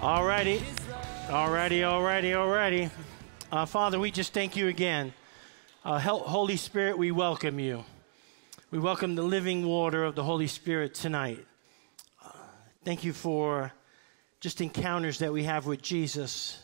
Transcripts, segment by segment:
Alrighty, alrighty, alrighty, alrighty. Uh, Father, we just thank you again. Uh, Holy Spirit, we welcome you. We welcome the living water of the Holy Spirit tonight. Uh, thank you for just encounters that we have with Jesus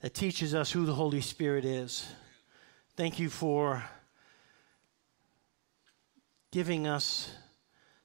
that teaches us who the Holy Spirit is. Thank you for giving us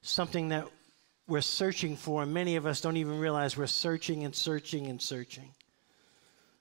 something that we're searching for, and many of us don't even realize we're searching and searching and searching.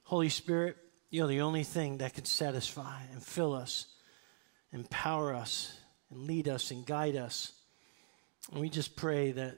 Holy Spirit, you're the only thing that can satisfy and fill us, empower us, and lead us and guide us. And we just pray that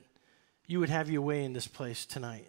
you would have your way in this place tonight.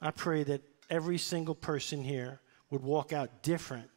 I pray that every single person here would walk out different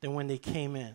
than when they came in.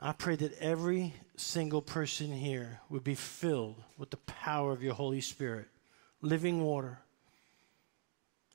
I pray that every single person here would be filled with the power of your Holy Spirit, living water,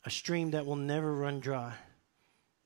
a stream that will never run dry,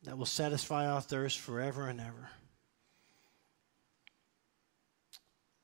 that will satisfy our thirst forever and ever.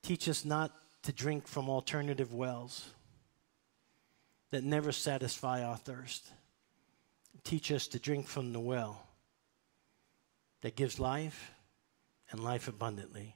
Teach us not to drink from alternative wells that never satisfy our thirst. Teach us to drink from the well that gives life and life abundantly.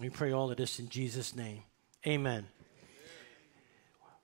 We pray all of this in Jesus' name. Amen.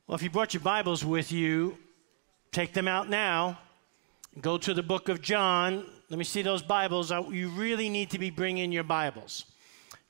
Well, if you brought your Bibles with you, take them out now. Go to the book of John. Let me see those Bibles. You really need to be bringing your Bibles.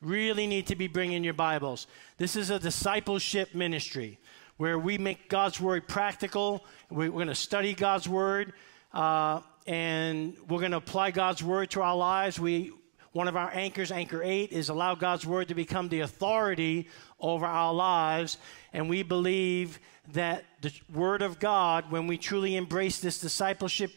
Really need to be bringing your Bibles. This is a discipleship ministry where we make God's Word practical. We're going to study God's Word. Uh, and we're going to apply God's word to our lives. We one of our anchors, Anchor 8, is allow God's word to become the authority over our lives. And we believe that the word of God, when we truly embrace this discipleship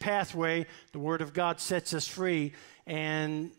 pathway, the word of God sets us free. And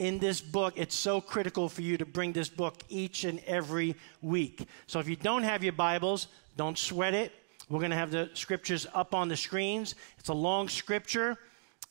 in this book, it's so critical for you to bring this book each and every week. So if you don't have your Bibles, don't sweat it. We're going to have the scriptures up on the screens. It's a long scripture,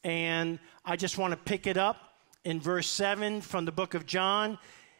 and I just want to pick it up in verse 7 from the book of John.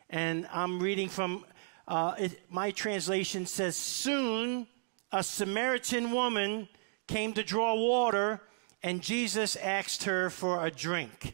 And I'm reading from uh, it, my translation says, Soon a Samaritan woman came to draw water, and Jesus asked her for a drink.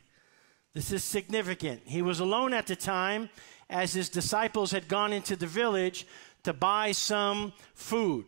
This is significant. He was alone at the time, as his disciples had gone into the village to buy some food.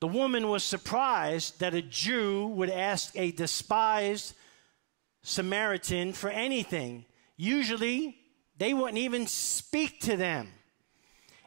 The woman was surprised that a Jew would ask a despised Samaritan for anything. Usually, they wouldn't even speak to them.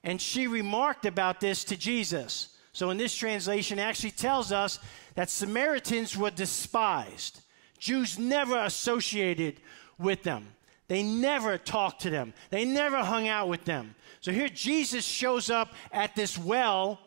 And she remarked about this to Jesus. So, in this translation, actually tells us that Samaritans were despised. Jews never associated with them. They never talked to them. They never hung out with them. So here Jesus shows up at this well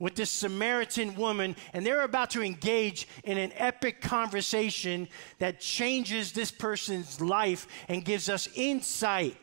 with this Samaritan woman, and they're about to engage in an epic conversation that changes this person's life and gives us insight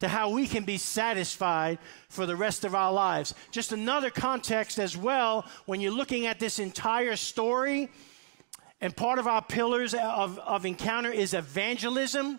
to how we can be satisfied for the rest of our lives. Just another context as well, when you're looking at this entire story, and part of our pillars of, of encounter is evangelism.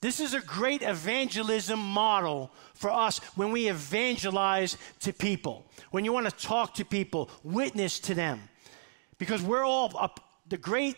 This is a great evangelism model for us when we evangelize to people, when you want to talk to people, witness to them. Because we're all, the Great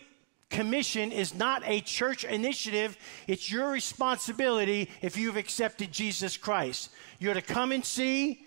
Commission is not a church initiative, it's your responsibility if you've accepted Jesus Christ. You're to come and see,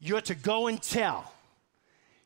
you're to go and tell.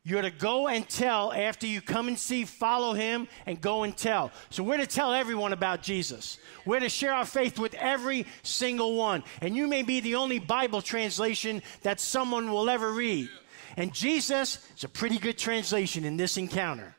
You're to go and tell after you come and see, follow him and go and tell. So we're to tell everyone about Jesus. We're to share our faith with every single one. And you may be the only Bible translation that someone will ever read. And Jesus is a pretty good translation in this encounter.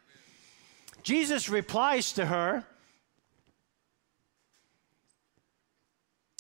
Jesus replies to her,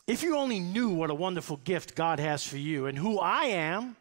If you only knew what a wonderful gift God has for you and who I am,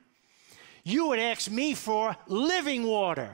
you would ask me for living water.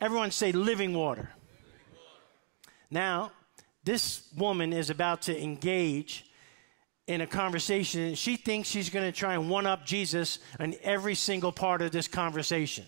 Everyone say living water. Now, this woman is about to engage in a conversation. She thinks she's going to try and one up Jesus in every single part of this conversation.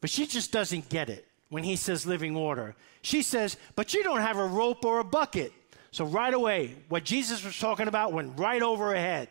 But she just doesn't get it when he says living water. She says, But you don't have a rope or a bucket. So right away, what Jesus was talking about went right over her head.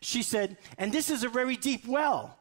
She said, And this is a very deep well.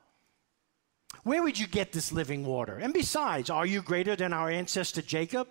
Where would you get this living water? And besides, are you greater than our ancestor Jacob?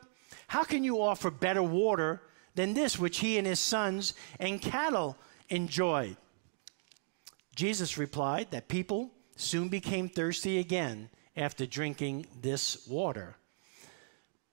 How can you offer better water than this which he and his sons and cattle enjoyed? Jesus replied that people soon became thirsty again after drinking this water.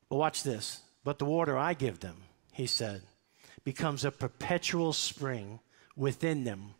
But watch this. But the water I give them, he said, becomes a perpetual spring within them,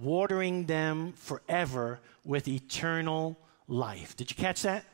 watering them forever with eternal life. Did you catch that?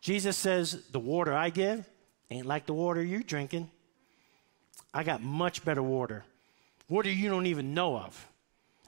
Jesus says, The water I give ain't like the water you're drinking. I got much better water, water you don't even know of.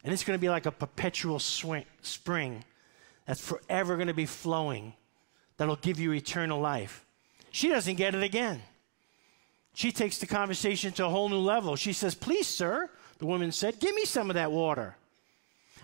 And it's going to be like a perpetual swing, spring that's forever going to be flowing, that'll give you eternal life. She doesn't get it again. She takes the conversation to a whole new level. She says, Please, sir, the woman said, give me some of that water.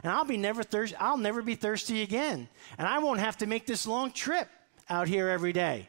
And I'll be never thirsty, I'll never be thirsty again. And I won't have to make this long trip out here every day.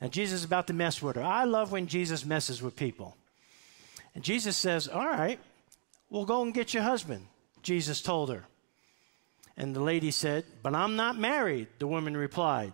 And Jesus is about to mess with her. I love when Jesus messes with people. And Jesus says, All right, well, go and get your husband, Jesus told her. And the lady said, But I'm not married, the woman replied.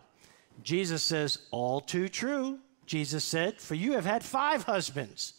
Jesus says, All too true, Jesus said, for you have had five husbands,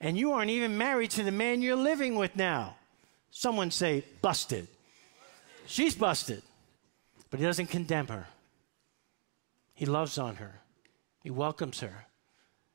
and you aren't even married to the man you're living with now. Someone say, busted. She's busted, but he doesn't condemn her. He loves on her, he welcomes her.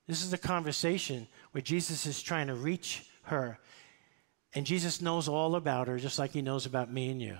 This is the conversation where Jesus is trying to reach her and Jesus knows all about her, just like He knows about me and you.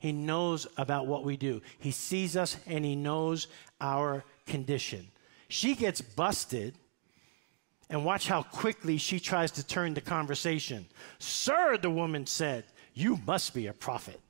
He knows about what we do. He sees us and He knows our condition. She gets busted, and watch how quickly she tries to turn the conversation. Sir, the woman said, You must be a prophet.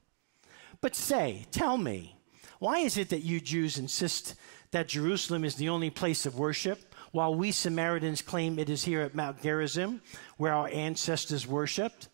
But say, tell me, why is it that you Jews insist that Jerusalem is the only place of worship? while we Samaritans claim it is here at Mount Gerizim where our ancestors worshiped.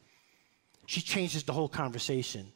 She changes the whole conversation.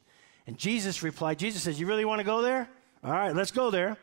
And Jesus replied, Jesus says, You really want to go there? All right, let's go there.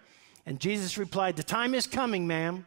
And Jesus replied, The time is coming, ma'am,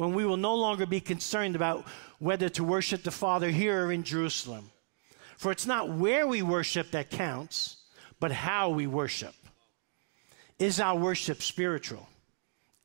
when we will no longer be concerned about whether to worship the Father here or in Jerusalem. For it's not where we worship that counts, but how we worship. Is our worship spiritual?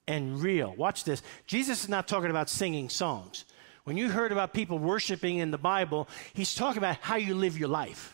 and real. Watch this. Jesus is not talking about singing songs. When you heard about people worshiping in the Bible, he's talking about how you live your life.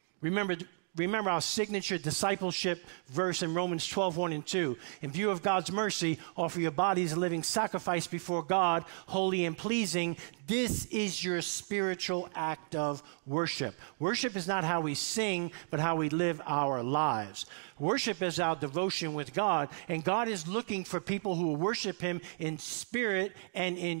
Remember, remember our signature discipleship verse in Romans 12, 1 and 2. In view of God's mercy, offer your bodies a living sacrifice before God, holy and pleasing. This is your spiritual act of worship. Worship is not how we sing, but how we live our lives. Worship is our devotion with God, and God is looking for people who will worship Him in spirit and in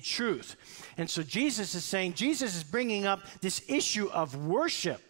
truth. And so Jesus is saying, Jesus is bringing up this issue of worship.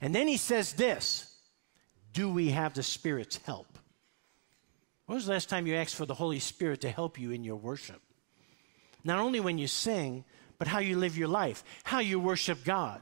And then he says this Do we have the Spirit's help? When was the last time you asked for the Holy Spirit to help you in your worship? Not only when you sing, but how you live your life, how you worship God.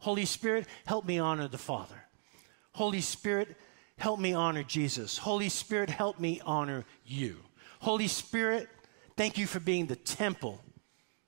Holy Spirit, help me honor the Father. Holy Spirit, help me honor Jesus. Holy Spirit, help me honor you. Holy Spirit, thank you for being the temple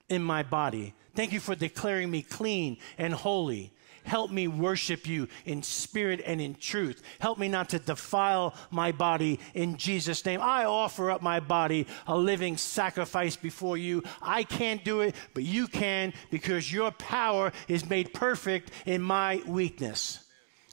in my body. Thank you for declaring me clean and holy. Help me worship you in spirit and in truth. Help me not to defile my body in Jesus' name. I offer up my body a living sacrifice before you. I can't do it, but you can because your power is made perfect in my weakness.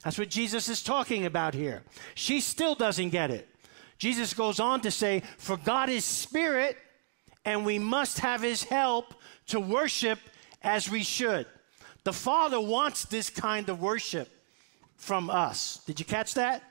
That's what Jesus is talking about here. She still doesn't get it. Jesus goes on to say, For God is spirit, and we must have his help to worship as we should. The Father wants this kind of worship from us. Did you catch that?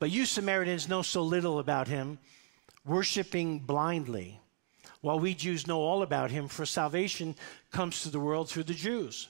But you Samaritans know so little about him, worshiping blindly, while we Jews know all about him, for salvation comes to the world through the Jews.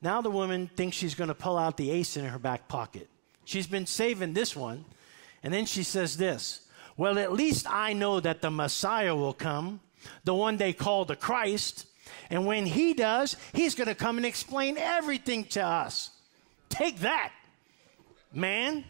Now the woman thinks she's going to pull out the ace in her back pocket. She's been saving this one. And then she says this Well, at least I know that the Messiah will come, the one they call the Christ. And when he does, he's going to come and explain everything to us. Take that, man.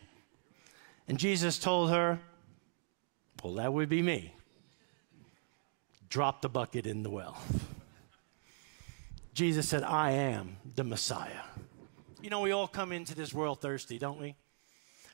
And Jesus told her, Well, that would be me. Drop the bucket in the well. Jesus said, I am the Messiah. You know, we all come into this world thirsty, don't we?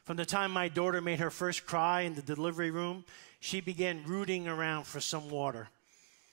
From the time my daughter made her first cry in the delivery room, she began rooting around for some water,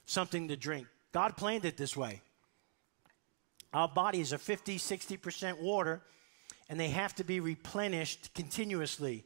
something to drink. God planned it this way. Our bodies are 50, 60% water, and they have to be replenished continuously.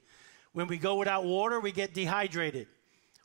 When we go without water, we get dehydrated.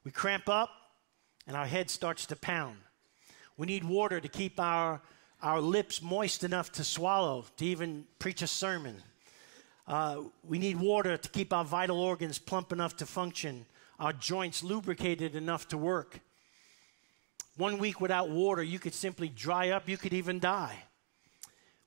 We cramp up, and our head starts to pound. We need water to keep our, our lips moist enough to swallow, to even preach a sermon. Uh, we need water to keep our vital organs plump enough to function, our joints lubricated enough to work. One week without water, you could simply dry up, you could even die.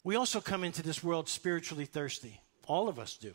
We also come into this world spiritually thirsty. All of us do.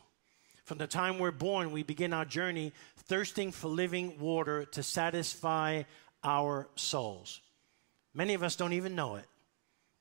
From the time we're born, we begin our journey thirsting for living water to satisfy our souls. Many of us don't even know it.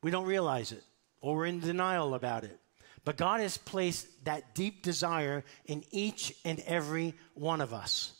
We don't realize it, or we're in denial about it. But God has placed that deep desire in each and every one of us.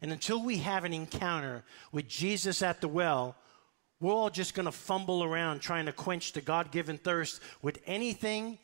And until we have an encounter with Jesus at the well, we're all just going to fumble around trying to quench the God given thirst with anything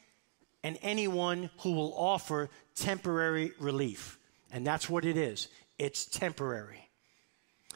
and anyone who will offer temporary relief. And that's what it is it's temporary.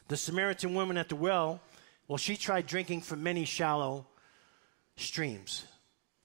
The Samaritan woman at the well, well, she tried drinking from many shallow streams.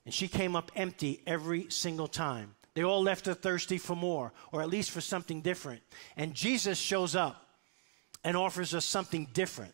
And she came up empty every single time. They all left her thirsty for more, or at least for something different. And Jesus shows up and offers us something different,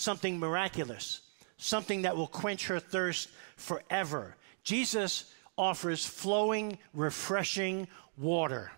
something miraculous, something that will quench her thirst forever. Jesus offers flowing, refreshing water.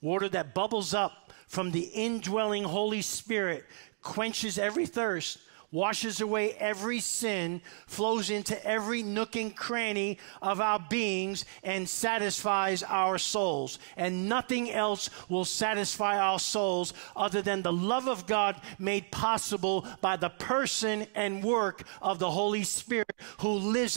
Water that bubbles up from the indwelling Holy Spirit, quenches every thirst, washes away every sin, flows into every nook and cranny of our beings, and satisfies our souls. And nothing else will satisfy our souls other than the love of God made possible by the person and work of the Holy Spirit who lives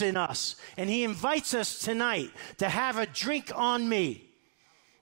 in us. And He invites us tonight to have a drink on me,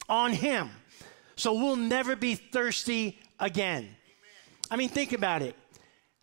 on Him, so we'll never be thirsty again. I mean, think about it.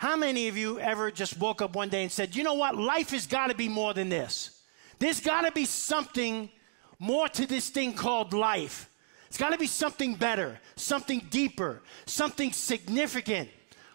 How many of you ever just woke up one day and said, you know what? Life has got to be more than this. There's got to be something more to this thing called life. It's got to be something better, something deeper, something significant,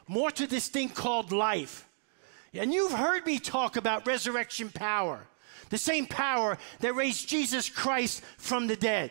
more to this thing called life. And you've heard me talk about resurrection power, the same power that raised Jesus Christ from the dead.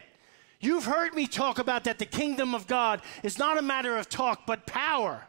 You've heard me talk about that the kingdom of God is not a matter of talk, but power.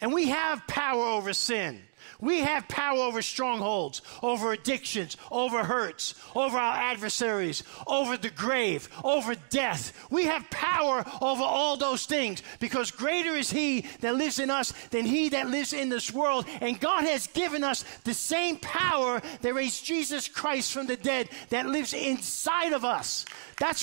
And we have power over sin. We have power over strongholds, over addictions, over hurts, over our adversaries, over the grave, over death. We have power over all those things because greater is He that lives in us than He that lives in this world. And God has given us the same power that raised Jesus Christ from the dead that lives inside of us. That's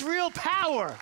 real power.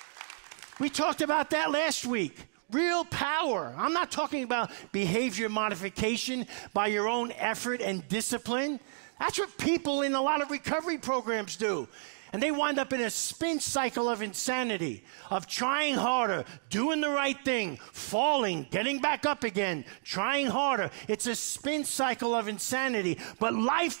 We talked about that last week real power. I'm not talking about behavior modification by your own effort and discipline. That's what people in a lot of recovery programs do. And they wind up in a spin cycle of insanity, of trying harder, doing the right thing, falling, getting back up again, trying harder. It's a spin cycle of insanity. But life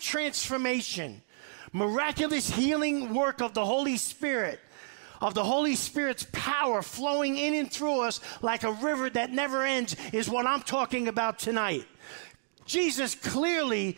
transformation, miraculous healing work of the Holy Spirit, of the Holy Spirit's power flowing in and through us like a river that never ends is what I'm talking about tonight. Jesus clearly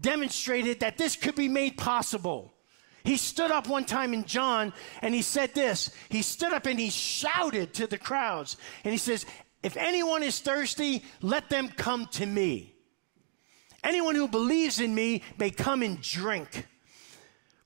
demonstrated that this could be made possible. He stood up one time in John and he said this. He stood up and he shouted to the crowds and he says, If anyone is thirsty, let them come to me. Anyone who believes in me may come and drink.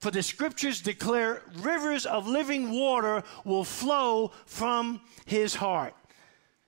For the scriptures declare rivers of living water will flow from his heart.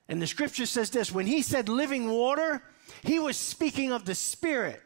And the scripture says this when he said living water, he was speaking of the Spirit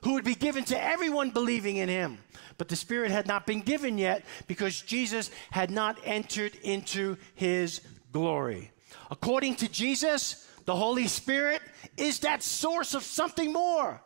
who would be given to everyone believing in him. But the Spirit had not been given yet because Jesus had not entered into his glory. According to Jesus, the Holy Spirit is that source of something more.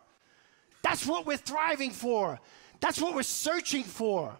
That's what we're thriving for. That's what we're searching for.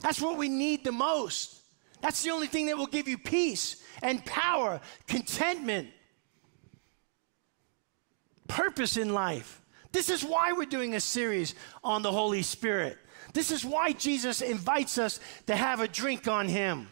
That's what we need the most. That's the only thing that will give you peace and power, contentment, purpose in life. This is why we're doing a series on the Holy Spirit. This is why Jesus invites us to have a drink on him.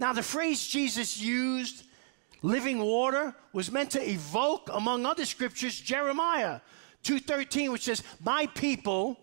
Now, the phrase Jesus used, living water, was meant to evoke, among other scriptures, Jeremiah 2.13, which says, My people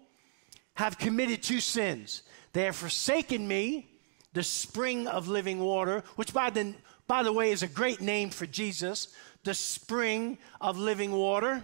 have committed two sins. They have forsaken me, the spring of living water, which by the, by the way is a great name for Jesus, the spring of living water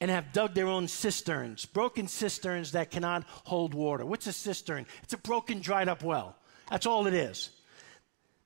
and have dug their own cisterns, broken cisterns that cannot hold water. What's a cistern? It's a broken, dried up well. That's all it is.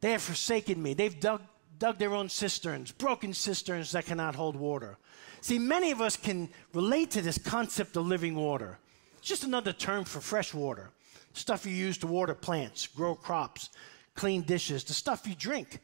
They have forsaken me. They've dug, dug their own cisterns, broken cisterns that cannot hold water. See, many of us can relate to this concept of living water. It's just another term for fresh water. Stuff you use to water plants, grow crops, clean dishes, the stuff you drink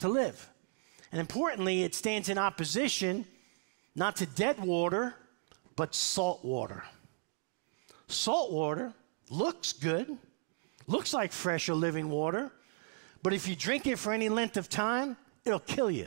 to live. And importantly, it stands in opposition not to dead water, but salt water. Salt water looks good, looks like fresh or living water, but if you drink it for any length of time, it'll kill you.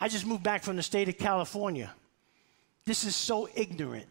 I just moved back from the state of California. This is so ignorant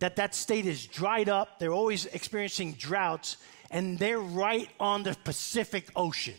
that that state is dried up. They're always experiencing droughts, and they're right on the Pacific Ocean,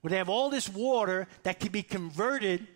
where they have all this water that can be converted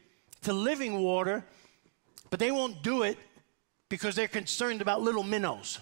to living water, but they won't do it because they're concerned about little minnows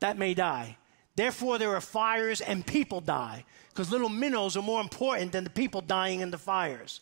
that may die. Therefore, there are fires and people die because little minnows are more important than the people dying in the fires.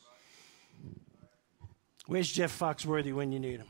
Where's Jeff Foxworthy when you need him?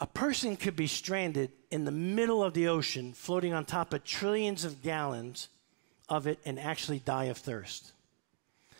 A person could be stranded in the middle of the ocean, floating on top of trillions of gallons of it, and actually die of thirst.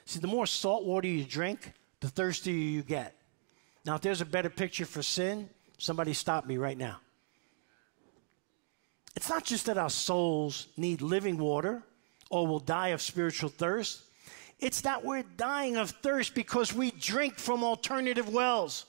See, the more salt water you drink, the thirstier you get. Now, if there's a better picture for sin, somebody stop me right now. It's not just that our souls need living water or will die of spiritual thirst. It's that we're dying of thirst because we drink from alternative wells,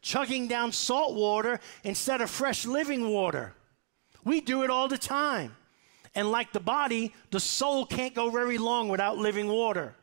chugging down salt water instead of fresh living water. We do it all the time. And like the body, the soul can't go very long without living water.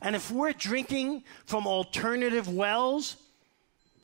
And if we're drinking from alternative wells,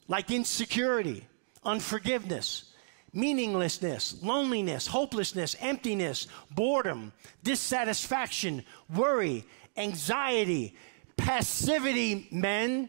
like insecurity, unforgiveness, meaninglessness, loneliness, hopelessness, emptiness, boredom, dissatisfaction, worry, anxiety, passivity, men,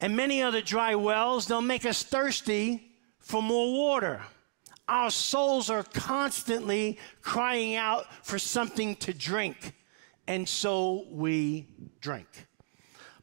and many other dry wells, they'll make us thirsty for more water. Our souls are constantly crying out for something to drink and so we drink.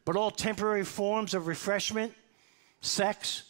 But all temporary forms of refreshment, sex,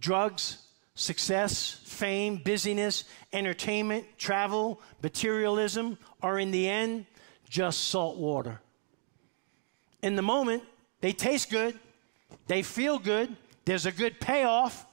drugs, success, fame, busyness, entertainment, travel, materialism are in the end just salt water. In the moment, they taste good, they feel good, there's a good payoff,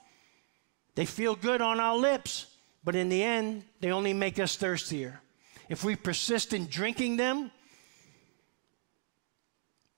they feel good on our lips, but in the end, they only make us thirstier. If we persist in drinking them,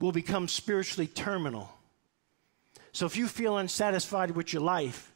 we'll become spiritually terminal. So if you feel unsatisfied with your life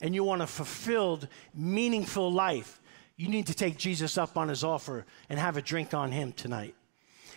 and you want a fulfilled, meaningful life, you need to take Jesus up on his offer and have a drink on him tonight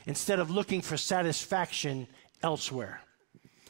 instead of looking for satisfaction elsewhere.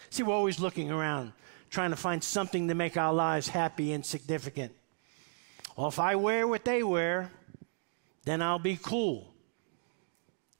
See, we're always looking around trying to find something to make our lives happy and significant. Well, if I wear what they wear, then I'll be cool.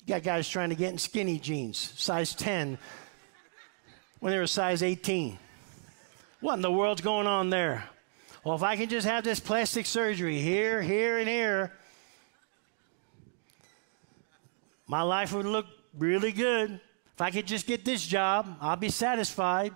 You got guys trying to get in skinny jeans, size 10, when they were size 18. What in the world's going on there? Well, if I can just have this plastic surgery here, here, and here, my life would look really good. If I could just get this job, I'll be satisfied.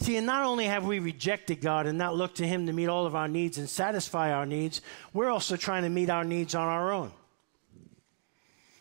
See, and not only have we rejected God and not looked to Him to meet all of our needs and satisfy our needs, we're also trying to meet our needs on our own.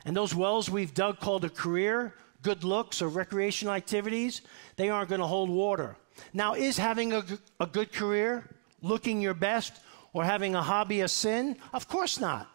And those wells we've dug called a career, good looks, or recreational activities, they aren't going to hold water. Now, is having a, a good career, looking your best, or having a hobby a sin? Of course not.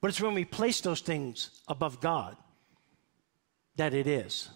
But it's when we place those things above God that it is.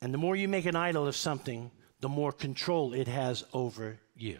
And the more you make an idol of something, the more control it has over you.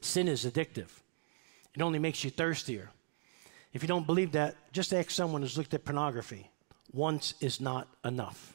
Sin is addictive. It only makes you thirstier. If you don't believe that, just ask someone who's looked at pornography. once is not enough.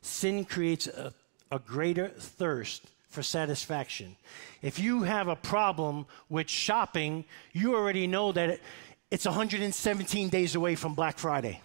Sin creates a, a greater thirst for satisfaction. If you have a problem with shopping, you already know that it, it's 117 days away from Black Friday.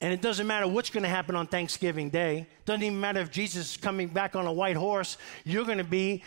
And it doesn't matter what's going to happen on Thanksgiving Day. Doesn't even matter if Jesus is coming back on a white horse. You're going to be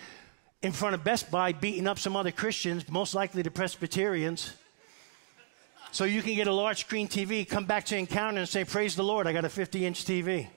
in front of Best Buy beating up some other Christians, most likely the Presbyterians. So you can get a large screen TV, come back to Encounter and say, Praise the Lord, I got a 50 inch TV.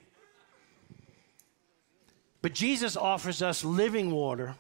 But Jesus offers us living water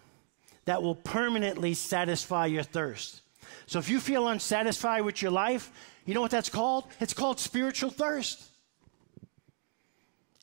that will permanently satisfy your thirst. So if you feel unsatisfied with your life, you know what that's called? It's called spiritual thirst.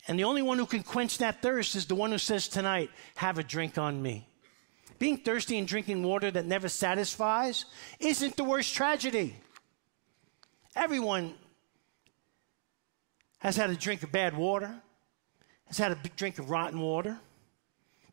And the only one who can quench that thirst is the one who says tonight, Have a drink on me. Being thirsty and drinking water that never satisfies isn't the worst tragedy. Everyone has had a drink of bad water, has had a drink of rotten water.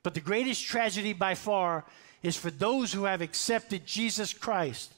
But the greatest tragedy by far is for those who have accepted Jesus Christ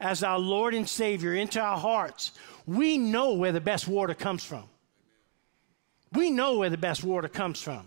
as our Lord and Savior into our hearts. We know where the best water comes from. We know where the best water comes from.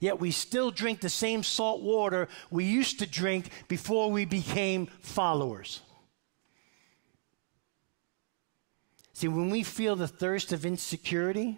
Yet we still drink the same salt water we used to drink before we became followers. See, when we feel the thirst of insecurity,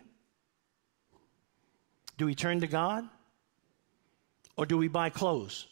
do we turn to God? Or do we buy clothes,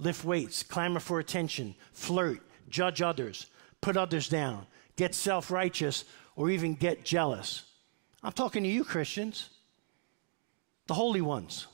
lift weights, clamor for attention, flirt, judge others, put others down, get self righteous, or even get jealous? I'm talking to you, Christians the holy ones.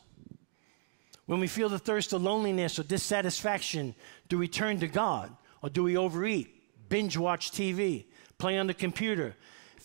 When we feel the thirst of loneliness or dissatisfaction, do we turn to God or do we overeat, binge watch TV, play on the computer,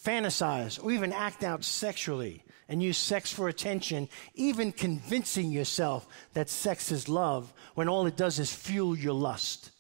fantasize, or even act out sexually and use sex for attention, even convincing yourself that sex is love when all it does is fuel your lust?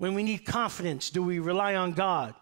When we need confidence, do we rely on God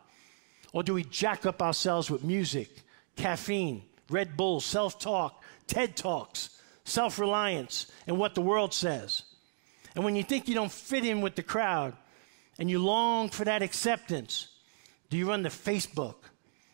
or do we jack up ourselves with music, caffeine, Red Bull, self talk, TED Talks, self reliance, and what the world says. And when you think you don't fit in with the crowd and you long for that acceptance, do you run to Facebook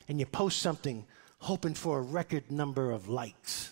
and you post something hoping for a record number of likes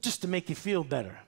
just to make you feel better?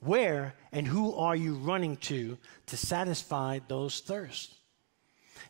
Where and who are you running to to satisfy those thirsts?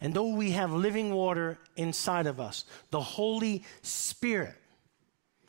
And though we have living water inside of us, the Holy Spirit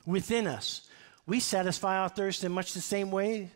within us. We satisfy our thirst in much the same way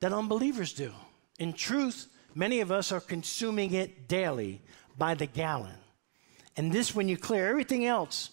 that unbelievers do. In truth, many of us are consuming it daily by the gallon. And this, when you clear everything else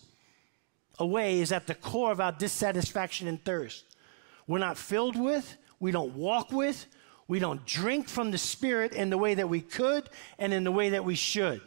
away, is at the core of our dissatisfaction and thirst. We're not filled with, we don't walk with, we don't drink from the Spirit in the way that we could and in the way that we should.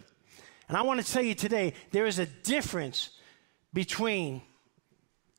And I want to tell you today there is a difference between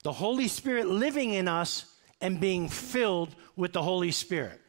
the Holy Spirit living in us and being filled with the Holy Spirit.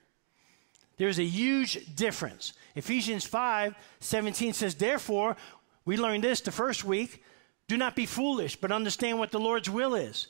There's a huge difference. Ephesians 5 17 says, Therefore, we learned this the first week do not be foolish, but understand what the Lord's will is.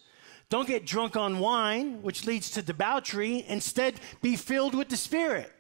Don't get drunk on wine, which leads to debauchery. Instead, be filled with the Spirit.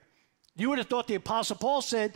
You would have thought the Apostle Paul said,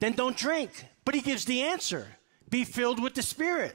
then don't drink. But he gives the answer be filled with the Spirit.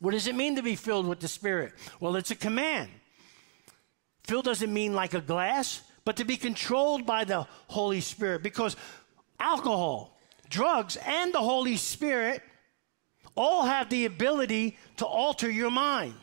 What does it mean to be filled with the Spirit? Well, it's a command. Fill doesn't mean like a glass, but to be controlled by the Holy Spirit because alcohol, drugs, and the Holy Spirit all have the ability to alter your mind.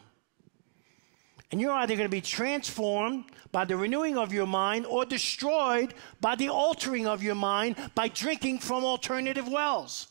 And you're either going to be transformed by the renewing of your mind or destroyed by the altering of your mind by drinking from alternative wells.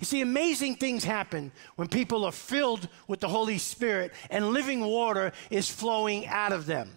You see, amazing things happen when people are filled with the Holy Spirit and living water is flowing out of them.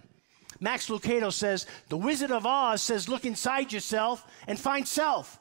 Max Lucado says, The Wizard of Oz says, Look inside yourself and find self.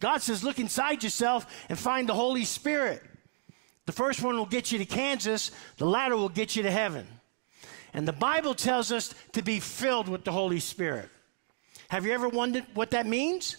God says, Look inside yourself and find the Holy Spirit. The first one will get you to Kansas, the latter will get you to heaven. And the Bible tells us to be filled with the Holy Spirit. Have you ever wondered what that means?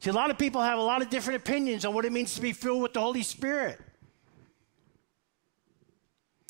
See, a lot of people have a lot of different opinions on what it means to be filled with the Holy Spirit.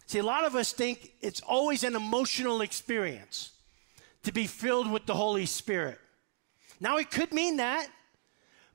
See, a lot of us think it's always an emotional experience to be filled with the Holy Spirit. Now, it could mean that,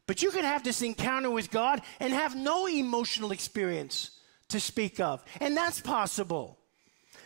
But you could have this encounter with God and have no emotional experience to speak of. And that's possible.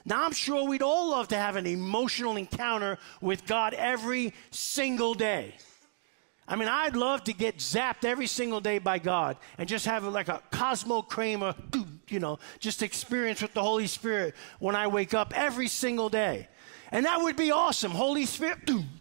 Now, I'm sure we'd all love to have an emotional encounter with God every single day. I mean, I'd love to get zapped every single day by God and just have like a Cosmo Kramer, you know, just experience with the Holy Spirit when I wake up every single day. And that would be awesome. Holy Spirit,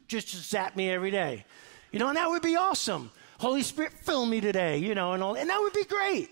just zap me every day. You know, and that would be awesome. Holy Spirit, fill me today, you know, and all, and that would be great.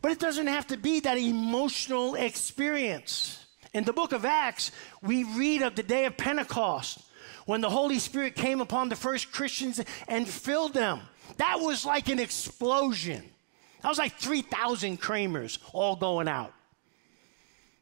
But it doesn't have to be that emotional experience. In the book of Acts, we read of the day of Pentecost when the Holy Spirit came upon the first Christians and filled them. That was like an explosion. That was like 3,000 Kramers all going out.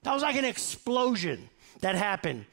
That was like an explosion that happened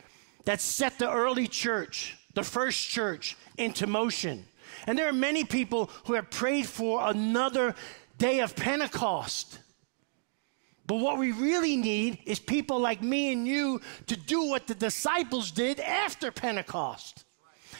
that set the early church, the first church, into motion. And there are many people who have prayed for another day of Pentecost. But what we really need is people like me and you to do what the disciples did after Pentecost,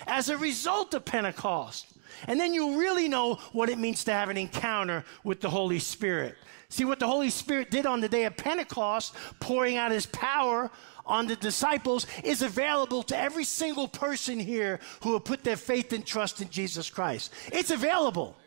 as a result of Pentecost. And then you really know what it means to have an encounter with the Holy Spirit. See what the Holy Spirit did on the day of Pentecost, pouring out his power on the disciples, is available to every single person here who will put their faith and trust in Jesus Christ. It's available.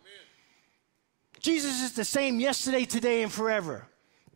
Jesus is the same yesterday, today, and forever.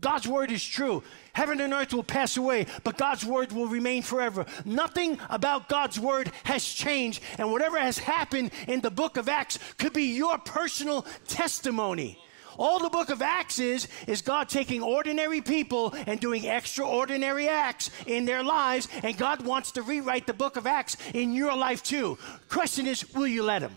God's word is true. Heaven and earth will pass away, but God's word will remain forever. Nothing about God's word has changed, and whatever has happened in the book of Acts could be your personal testimony. All the book of Acts is, is God taking ordinary people and doing extraordinary acts in their lives, and God wants to rewrite the book of Acts in your life too. Question is, will you let Him?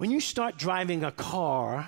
When you start driving a car,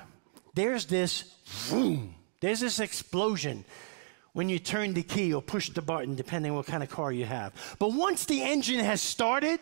there's this boom, there's this explosion when you turn the key or push the button, depending on what kind of car you have. But once the engine has started,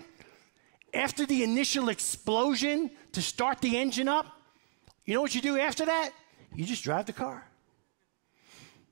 after the initial explosion to start the engine up, you know what you do after that? You just drive the car.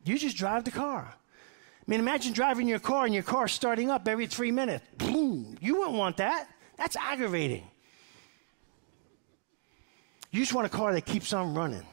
You just drive the car. I mean, imagine driving your car and your car starting up every three minutes. Boom. You wouldn't want that. That's aggravating. You just want a car that keeps on running.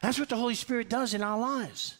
That's what the Holy Spirit does in our lives.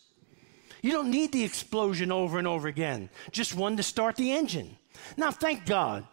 You don't need the explosion over and over again, just one to start the engine. Now, thank God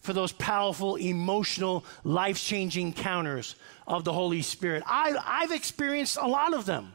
for those powerful, emotional, life changing encounters of the Holy Spirit. I, I've experienced a lot of them.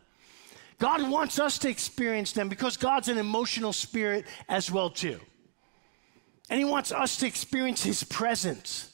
God wants us to experience them because God's an emotional spirit as well too. And he wants us to experience his presence.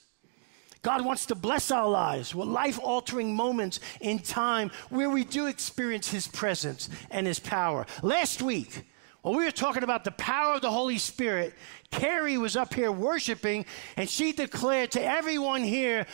God wants to bless our lives with life altering moments in time where we do experience His presence and His power. Last week, when we were talking about the power of the Holy Spirit, Carrie was up here worshiping and she declared to everyone here,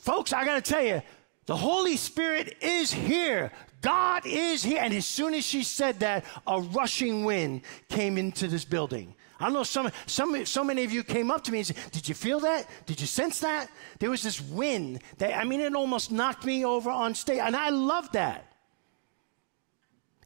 folks, I got to tell you, the Holy Spirit is here. God is here. And as soon as she said that, a rushing wind came into this building. I know, some, some, so many of you came up to me and said, Did you feel that? Did you sense that? There was this wind that, I mean, it almost knocked me over on stage. And I love that.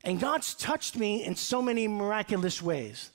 And God's touched me in so many miraculous ways.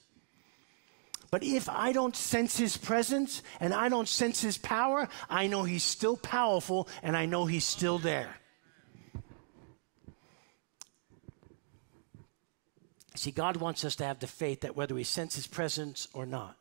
But if I don't sense his presence and I don't sense his power, I know he's still powerful and I know he's still there. See, God wants us to have the faith that whether we sense His presence or not,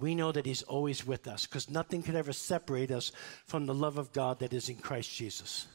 we know that He's always with us because nothing could ever separate us from the love of God that is in Christ Jesus.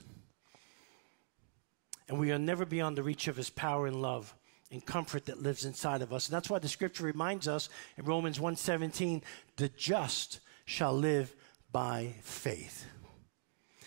And we are never beyond the reach of His power and love and comfort that lives inside of us. And that's why the scripture reminds us in Romans 1:17, the just shall live by faith.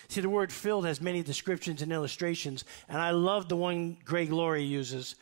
See, the word filled has many descriptions and illustrations, and I love the one Greg Laurie uses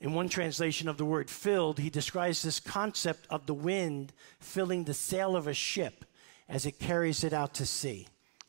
in one translation of the word filled, he describes this concept of the wind filling the sail of a ship as it carries it out to sea.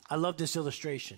I love this illustration.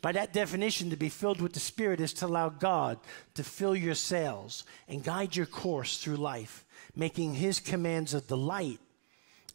By that definition, to be filled with the Spirit is to allow God to fill your sails and guide your course through life, making His commands a delight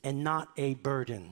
and not a burden.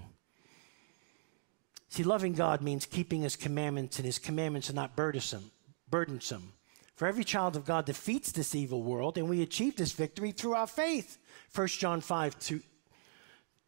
See, loving God means keeping His commandments, and His commandments are not burdensome. burdensome. For every child of God defeats this evil world, and we achieve this victory through our faith. 1 John 5 2,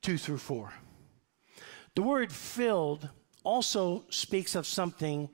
2 through 4. The word filled also speaks of something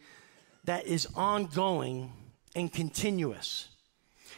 that is ongoing and continuous.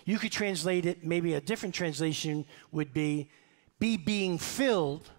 You could translate it, maybe a different translation would be be being filled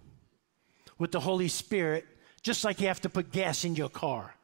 with the Holy Spirit, just like you have to put gas in your car.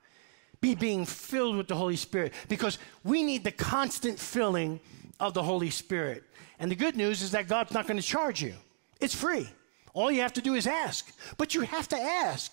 Be being filled with the Holy Spirit because we need the constant filling of the Holy Spirit. And the good news is that God's not going to charge you, it's free. All you have to do is ask. But you have to ask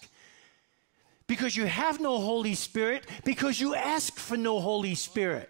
because you have no Holy Spirit, because you ask for no Holy Spirit.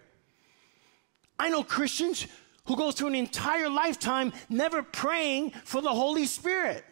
I know Christians who go through an entire lifetime never praying for the Holy Spirit.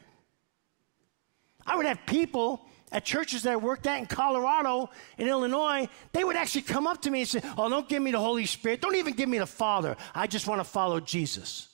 I would have people at churches that I worked at in Colorado, in Illinois, they would actually come up to me and say, Oh, don't give me the Holy Spirit. Don't even give me the Father. I just want to follow Jesus.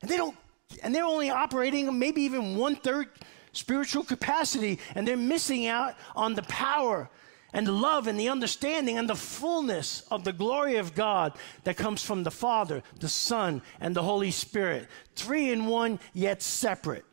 And they don't, and they're only operating maybe even one third spiritual capacity, and they're missing out on the power and the love and the understanding and the fullness of the glory of God that comes from the Father, the Son, and the Holy Spirit. Three in one, yet separate.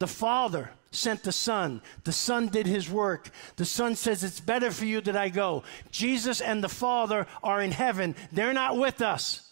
The Father sent the Son. The Son did his work. The Son says, It's better for you that I go. Jesus and the Father are in heaven. They're not with us,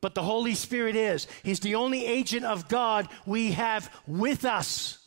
but the Holy Spirit is. He's the only agent of God we have with us.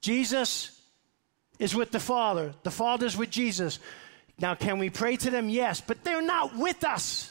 Jesus is with the Father, the Father's with Jesus. Now, can we pray to them? Yes, but they're not with us.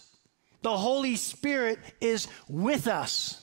The Holy Spirit is with us.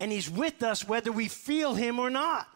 And He's with us whether we feel Him or not.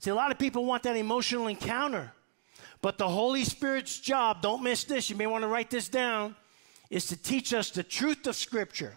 See, a lot of people want that emotional encounter. But the Holy Spirit's job, don't miss this, you may want to write this down, is to teach us the truth of Scripture,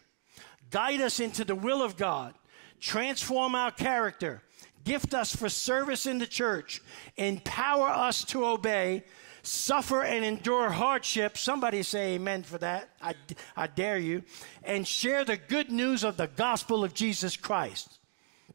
guide us into the will of God, transform our character, gift us for service in the church, empower us to obey, suffer and endure hardship. Somebody say amen for that. I, I dare you. And share the good news of the gospel of Jesus Christ.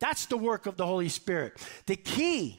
That's the work of the Holy Spirit. The key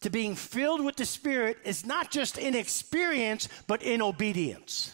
to being filled with the Spirit is not just in experience, but in obedience.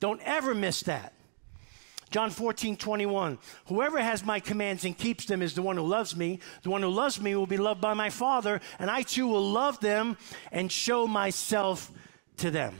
Don't ever miss that. John 14, 21. Whoever has my commands and keeps them is the one who loves me. The one who loves me will be loved by my Father, and I too will love them and show myself to them.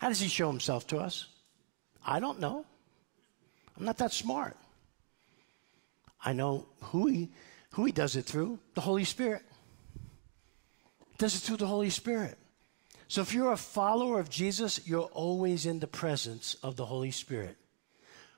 How does he show himself to us? I don't know. I'm not that smart. I know who he, who he does it through the Holy Spirit. Does it through the Holy Spirit. So if you're a follower of Jesus, you're always in the presence of the Holy Spirit.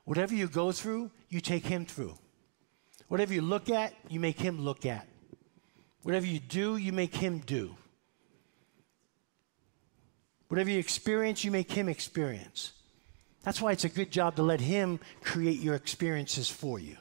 Whatever you go through, you take Him through. Whatever you look at, you make Him look at. Whatever you do, you make Him do. Whatever you experience, you make Him experience. That's why it's a good job to let Him create your experiences for you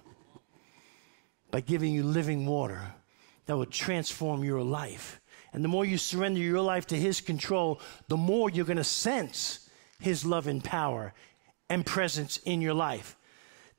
by giving you living water that will transform your life. And the more you surrender your life to His control, the more you're going to sense His love and power and presence in your life.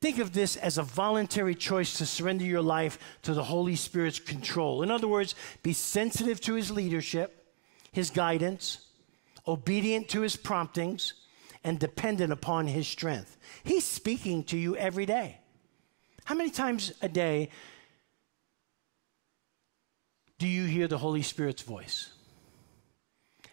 Think of this as a voluntary choice to surrender your life to the Holy Spirit's control. In other words, be sensitive to His leadership, His guidance, obedient to His promptings, and dependent upon His strength. He's speaking to you every day. How many times a day do you hear the Holy Spirit's voice?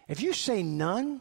If you say none,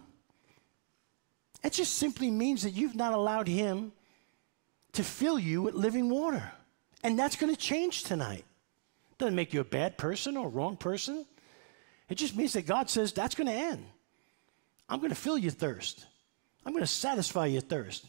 it just simply means that you've not allowed Him to fill you with living water. And that's going to change tonight. Doesn't make you a bad person or a wrong person. It just means that God says that's going to end. I'm going to fill your thirst. I'm going to satisfy your thirst.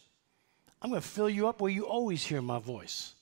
I'm going to fill you up where you always hear my voice.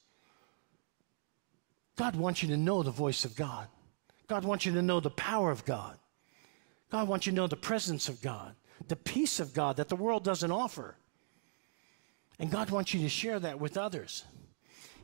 God wants you to know the voice of God. God wants you to know the power of God. God wants you to know the presence of God the peace of God that the world doesn't offer. And God wants you to share that with others.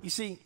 You see,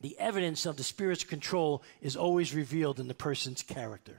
the evidence of the Spirit's control is always revealed in the person's character.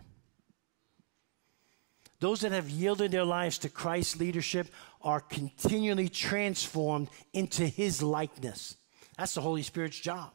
Those that have yielded their lives to Christ's leadership are continually transformed into His likeness. That's the Holy Spirit's job.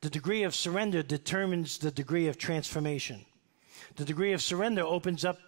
The degree of surrender determines the degree of transformation. The degree of surrender opens up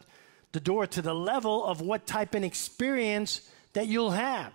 the door to the level of what type of experience that you'll have.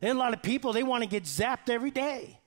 There are a lot of people, they want to get zapped every day,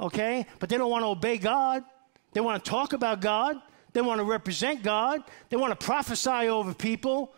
okay? But they don't want to obey God. They want to talk about God. They want to represent God. They want to prophesy over people,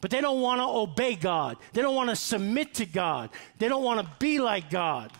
but they don't want to obey God. They don't want to submit to God. They don't want to be like God.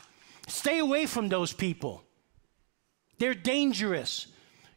Stay away from those people. They're dangerous.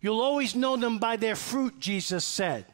You'll always know them by their fruit, Jesus said.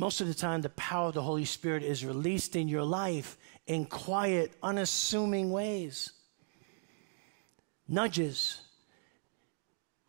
Most of the time, the power of the Holy Spirit is released in your life in quiet, unassuming ways. Nudges,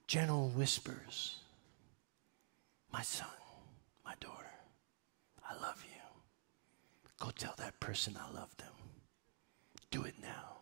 gentle whispers. My son, my daughter, I love you. Go tell that person I love them. Do it now.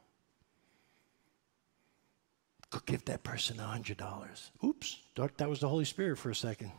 Go give that person a $100. Oops, that was the Holy Spirit for a second.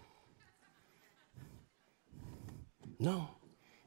No,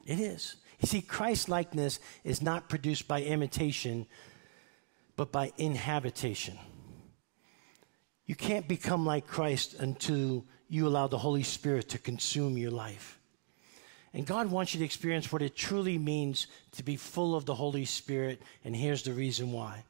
it is. You see, Christ likeness is not produced by imitation, but by inhabitation. You can't become like Christ until you allow the Holy Spirit to consume your life. And God wants you to experience what it truly means to be full of the Holy Spirit, and here's the reason why.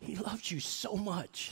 He loves you so much.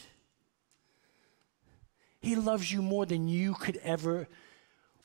He loves you more than you could ever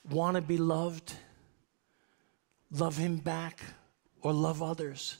want to be loved, love Him back, or love others.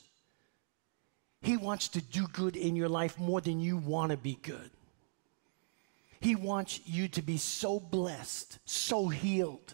He wants to do good in your life more than you want to be good. He wants you to be so blessed, so healed,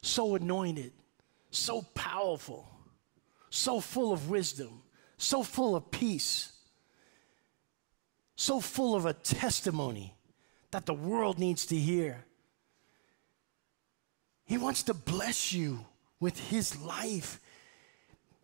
so anointed, so powerful, so full of wisdom, so full of peace, so full of a testimony that the world needs to hear. He wants to bless you with His life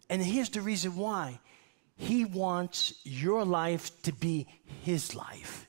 and here's the reason why He wants your life to be His life.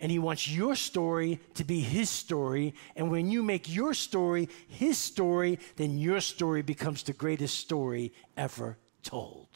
And He wants your story to be His story. And when you make your story His story, then your story becomes the greatest story ever told.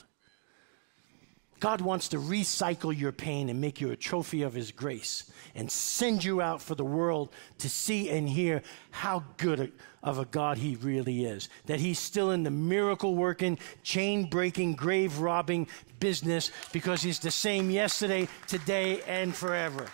God wants to recycle your pain and make you a trophy of His grace and send you out for the world to see and hear how good of a God He really is. That He's still in the miracle working, chain breaking, grave robbing business because He's the same yesterday, today, and forever.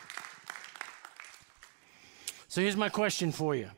So here's my question for you.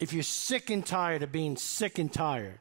If you're sick and tired of being sick and tired,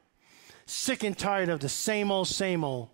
sick and tired of the same old, same old,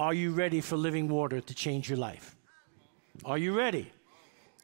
are you ready for living water to change your life? Are you ready?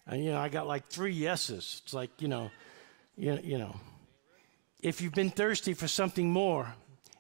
And you know, I got like three yeses. It's like, you know, you, you know. If you've been thirsty for something more,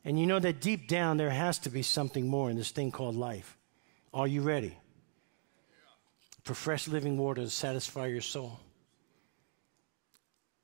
and you know that deep down there has to be something more in this thing called life, are you ready for fresh living water to satisfy your soul?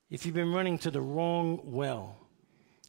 If you've been running to the wrong well,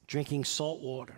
drinking salt water,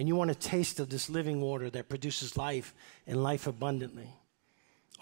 and you want a taste of this living water that produces life and life abundantly,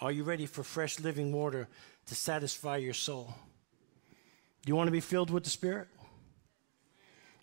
are you ready for fresh living water to satisfy your soul? Do you want to be filled with the Spirit?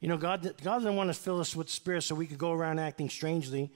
You know, God, God doesn't want to fill us with the Spirit so we could go around acting strangely,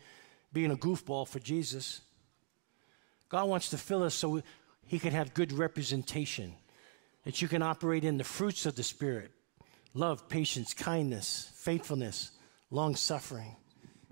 being a goofball for Jesus. God wants to fill us so He can have good representation, that you can operate in the fruits of the Spirit love, patience, kindness, faithfulness, long suffering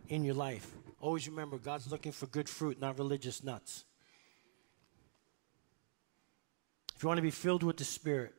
in your life. Always remember, God's looking for good fruit, not religious nuts. If you want to be filled with the Spirit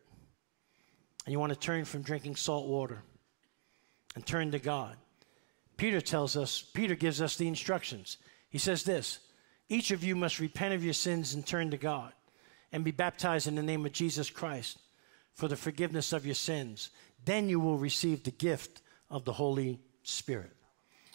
and you want to turn from drinking salt water and turn to God, Peter tells us, Peter gives us the instructions. He says this Each of you must repent of your sins and turn to God and be baptized in the name of Jesus Christ for the forgiveness of your sins. Then you will receive the gift of the Holy Spirit.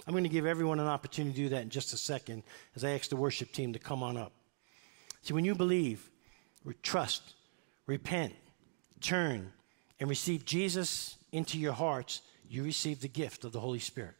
I'm going to give everyone an opportunity to do that in just a second as I ask the worship team to come on up. See, when you believe, trust, repent, turn, and receive Jesus into your hearts, you receive the gift of the Holy Spirit.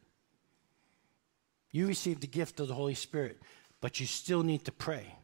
You receive the gift of the Holy Spirit, but you still need to pray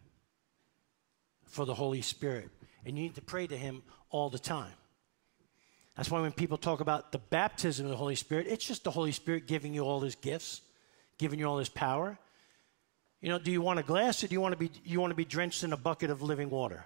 for the Holy Spirit. And you need to pray to Him all the time. That's why when people talk about the baptism of the Holy Spirit, it's just the Holy Spirit giving you all His gifts, giving you all His power. You know, do you want a glass or do you want to be you want to be drenched in a bucket of living water?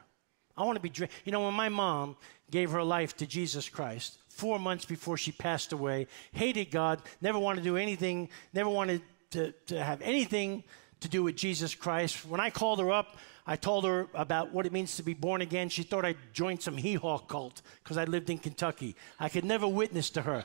I want to be drink. You know, when my mom gave her life to Jesus Christ, four months before she passed away, hated God, never wanted to do anything, never wanted to, to have anything to do with Jesus Christ. When I called her up, I told her about what it means to be born again. She thought I'd joined some hee haw cult because I lived in Kentucky. I could never witness to her.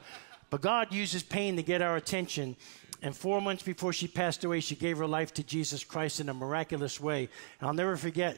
But God uses pain to get our attention. And four months before she passed away, she gave her life to Jesus Christ in a miraculous way. And I'll never forget,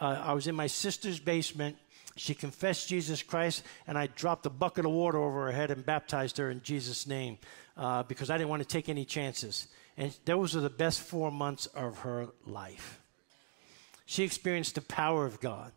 uh, I was in my sister's basement. She confessed Jesus Christ, and I dropped a bucket of water over her head and baptized her in Jesus' name uh, because I didn't want to take any chances. And those were the best four months of her life. She experienced the power of God,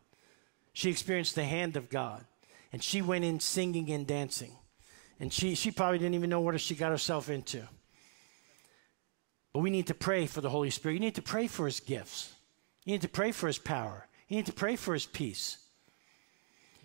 she experienced the hand of God, and she went in singing and dancing. And she, she probably didn't even know what she got herself into. But we need to pray for the Holy Spirit. You need to pray for his gifts. You need to pray for his power. You need to pray for his peace.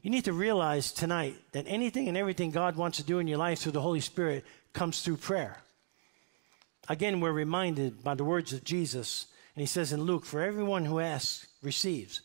You need to realize tonight that anything and everything God wants to do in your life through the Holy Spirit comes through prayer. Again, we're reminded by the words of Jesus, and he says in Luke, For everyone who asks receives,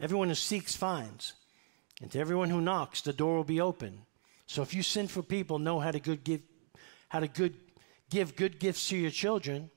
everyone who seeks finds, and to everyone who knocks, the door will be open. So if you sinful people know how to good give, how to good, give good gifts to your children,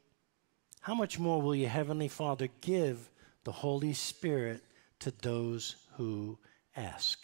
how much more will your heavenly Father give the Holy Spirit to those who ask?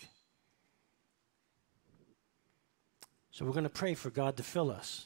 So we're going to pray for God to fill us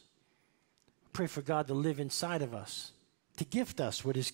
pray for God to live inside of us, to gift us with, his,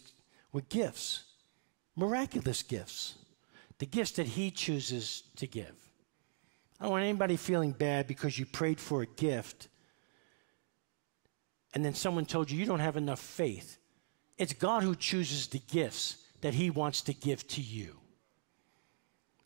with gifts, miraculous gifts, the gifts that He chooses to give. I don't want anybody feeling bad because you prayed for a gift and then someone told you you don't have enough faith. It's God who chooses the gifts that He wants to give to you.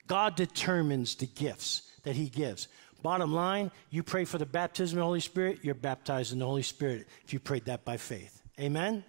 God determines the gifts that He gives. Bottom line, you pray for the baptism of the Holy Spirit, you're baptized in the Holy Spirit if you prayed that by faith. Amen?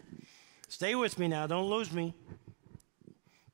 Stay with me now. Don't lose me.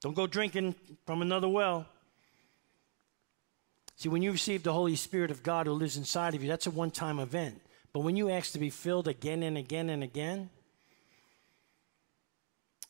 Don't go drinking from another well. See, when you receive the Holy Spirit of God who lives inside of you, that's a one time event. But when you ask to be filled again and again and again,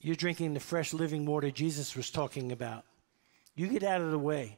you're drinking the fresh living water Jesus was talking about. You get out of the way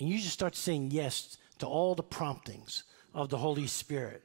and you just start saying yes to all the promptings of the Holy Spirit.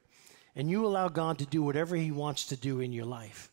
And you allow God to do whatever He wants to do in your life.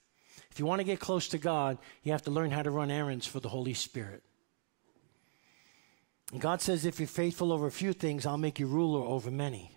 You want to get close to God, you have to learn how to run errands for the Holy Spirit. And God says, if you're faithful over a few things, I'll make you ruler over many.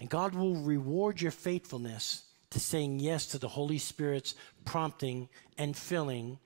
And God will reward your faithfulness to saying yes to the Holy Spirit's prompting and filling,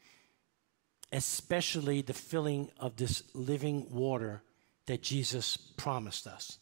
especially the filling of this living water that Jesus promised us.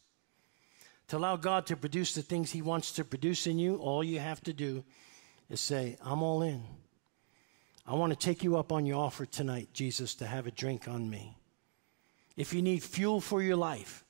To allow God to produce the things He wants to produce in you, all you have to do is say, I'm all in. I want to take you up on your offer tonight, Jesus, to have a drink on me. If you need fuel for your life,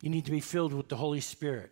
you need to be filled with the Holy Spirit.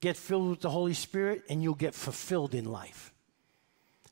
Get filled with the Holy Spirit, and you'll get fulfilled in life.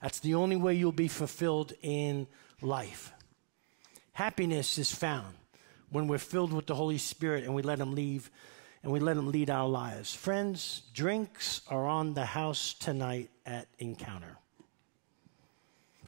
That's the only way you'll be fulfilled in life. Happiness is found when we're filled with the Holy Spirit and we let Him leave and we let Him lead our lives. Friends, drinks are on the house tonight at Encounter.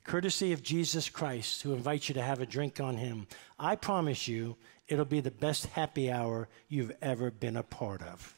Courtesy of Jesus Christ, who invites you to have a drink on Him. I promise you, it'll be the best happy hour you've ever been a part of.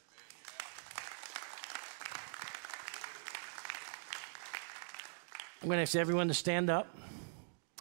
I'm going to ask everyone to stand up.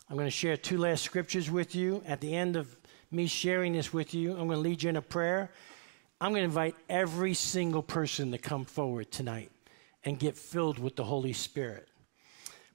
I'm going to share two last scriptures with you at the end of me sharing this with you. I'm going to lead you in a prayer. I'm going to invite every single person to come forward tonight and get filled with the Holy Spirit.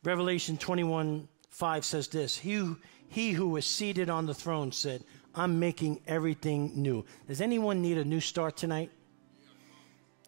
Revelation 21 5 says this He, he who was seated on the throne said, I'm making everything new. Does anyone need a new start tonight?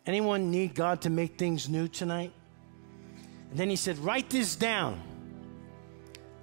Anyone need God to make things new tonight? And then he said, Write this down,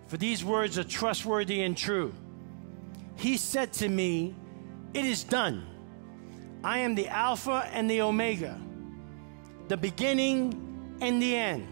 for these words are trustworthy and true he said to me, It is done. I am the Alpha and the Omega, the beginning and the end.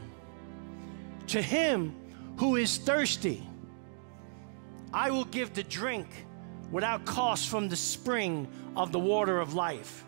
To him who is thirsty, I will give the drink without cost from the spring of the water of life.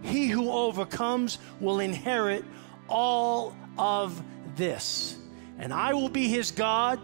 He who overcomes will inherit all of this. And I will be his God,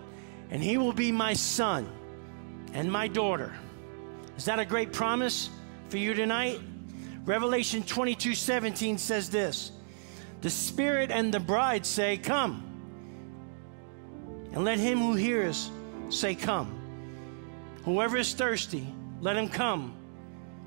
and he will be my son and my daughter. Is that a great promise for you tonight? Revelation 22 17 says this The Spirit and the bride say, Come. And let him who hears say, Come. Whoever is thirsty, let him come.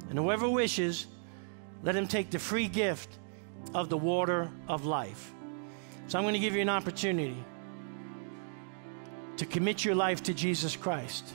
And whoever wishes, let him take the free gift of the water of life. So I'm going to give you an opportunity to commit your life to Jesus Christ.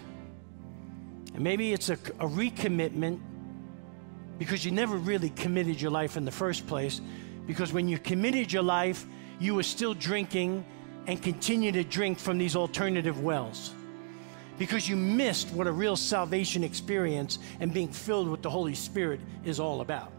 And maybe it's a, a recommitment because you never really committed your life in the first place. Because when you committed your life, you were still drinking and continue to drink from these alternative wells. Because you missed what a real salvation experience and being filled with the Holy Spirit is all about.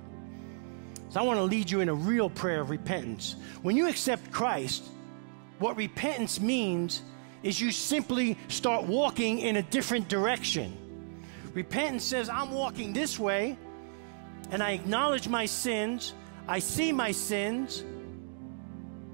So I want to lead you in a real prayer of repentance. When you accept Christ, what repentance means is you simply start walking in a different direction. Repentance says, I'm walking this way, and I acknowledge my sins, I see my sins,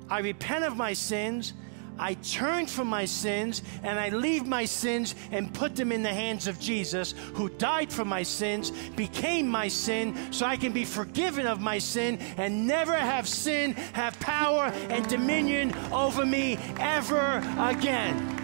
I repent of my sins, I turn from my sins and I leave my sins and put them in the hands of Jesus, who died for my sins, became my sin, so I can be forgiven of my sin and never have sin have power and dominion over me ever again.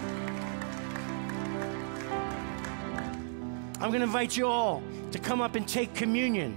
I'm going to invite you all to come up and take communion.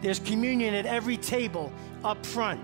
There's communion at every table up front.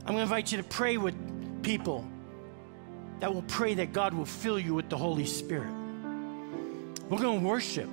I'm going to invite you to pray with people that will pray that God will fill you with the Holy Spirit. We're going to worship.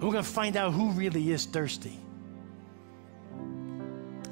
We're going to find out who really is thirsty.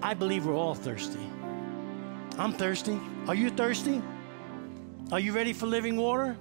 I believe we're all thirsty. I'm thirsty. Are you thirsty? Are you ready for living water?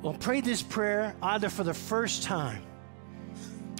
Well, pray this prayer either for the first time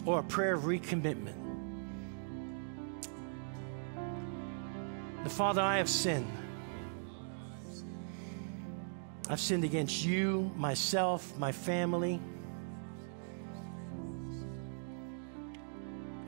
or a prayer of recommitment. The Father, I have sinned. I've sinned against you, myself, my family.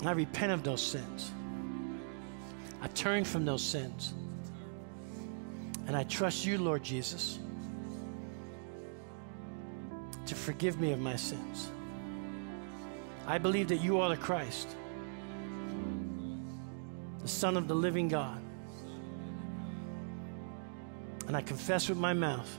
I repent of those sins. I turn from those sins. And I trust you, Lord Jesus to forgive me of my sins. I believe that you are the Christ, the Son of the living God. And I confess with my mouth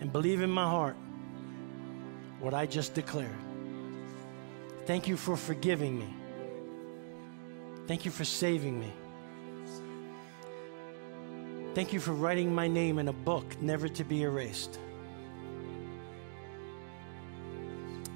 and believe in my heart what I just declared. Thank you for forgiving me. Thank you for saving me. Thank you for writing my name in a book never to be erased.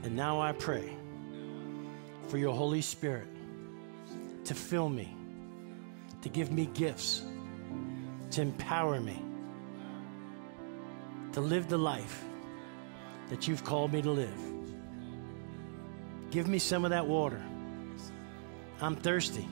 And now I pray for your Holy Spirit to fill me, to give me gifts, to empower me, to live the life that you've called me to live. Give me some of that water. I'm thirsty,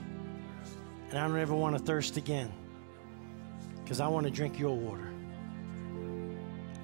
and I don't ever want to thirst again because I want to drink your water,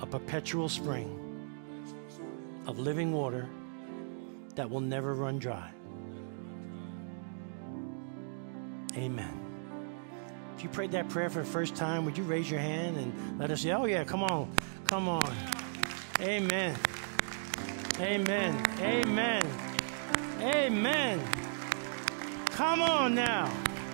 a perpetual spring of living water that will never run dry. Amen. If you prayed that prayer for the first time, would you raise your hand and let us say, Oh, yeah, come on, come on. Amen. Amen. Amen. Amen. Come on now.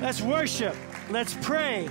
Let's worship. Let's pray.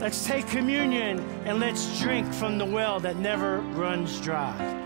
Let's take communion and let's drink from the well that never runs dry.